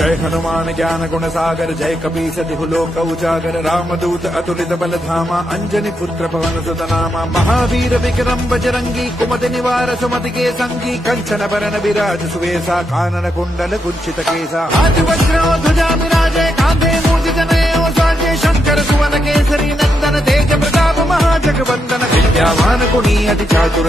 जय हनुमान ज्ञान गुण सागर जय कपी सतिहु लोक उजागर रामदूत अतुलित बल धामा अंजनी पुत्र पवन सुत नामा महावीर विक्रम बजरंगी कुमति निवार सुमति के संगी कंचन बरन विराज सुवेसा कानन कुंडल कुंचित केसा हाथ वज्र ध्वजा विराजे कांधे मूर्ज जनेऊ साजे शंकर सुवन केसरी नंदन तेज प्रताप महाजगवंदन विद्यावान गुणी अति चातुर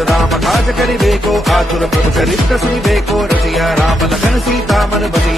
राम काज करिबेको आतुर प्रभु चरित्र सुनिबेको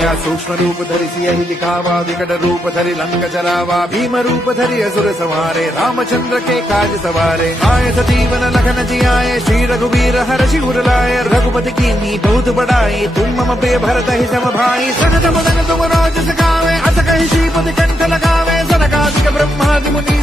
मन सूक्ष्म रूप धरि सियहि दिखावा विकट रूप धरि लंक जलावा भीम रूप धरि असुर संहारे रामचंद्र के काज सवारे। आए सजीवन लखन जियाए श्री रघुवीर हर शिवर लाए रघुपति की नी बहुत बड़ाई तुम मम पे भरत ही सम भाई। सजत मदन तुम राज सखावे अस कहि श्रीपति कंठ लगावे, सनकादिक ब्रह्मादि सारद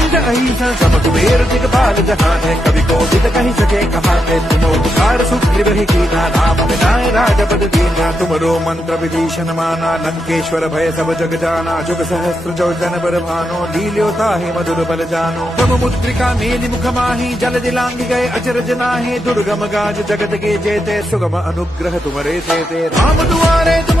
अहिसा सब कुबेर दिगपाल जहान है कवि को विद कहि सके कहाते तुम उपकार सुग्रीव ही कीना राम विनाय राजपद दीना, तुमरो मंत्र विभीषण माना, लंकेश्वर भय सब जग जाना, जुग सहस्त्र जो जन बर भानो, लील्यो ताहि मधुर बल जानो। तम मुद्रिका मेलि मुख माही, जल दिलांग गए अचरज नाहि, दुर्गम गाज जगत के जेते, सुगम अनुग्रह तुमरे तेते राम दुआरे, तुम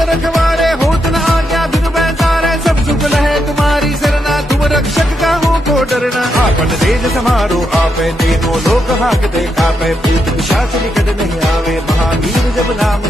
रखवारे, होत न डरना। आपन तेज समारो, आपे तेनो लोक हाक दे। आपे भूत पिशाच निकट नहीं आवे। महावीर जब नाम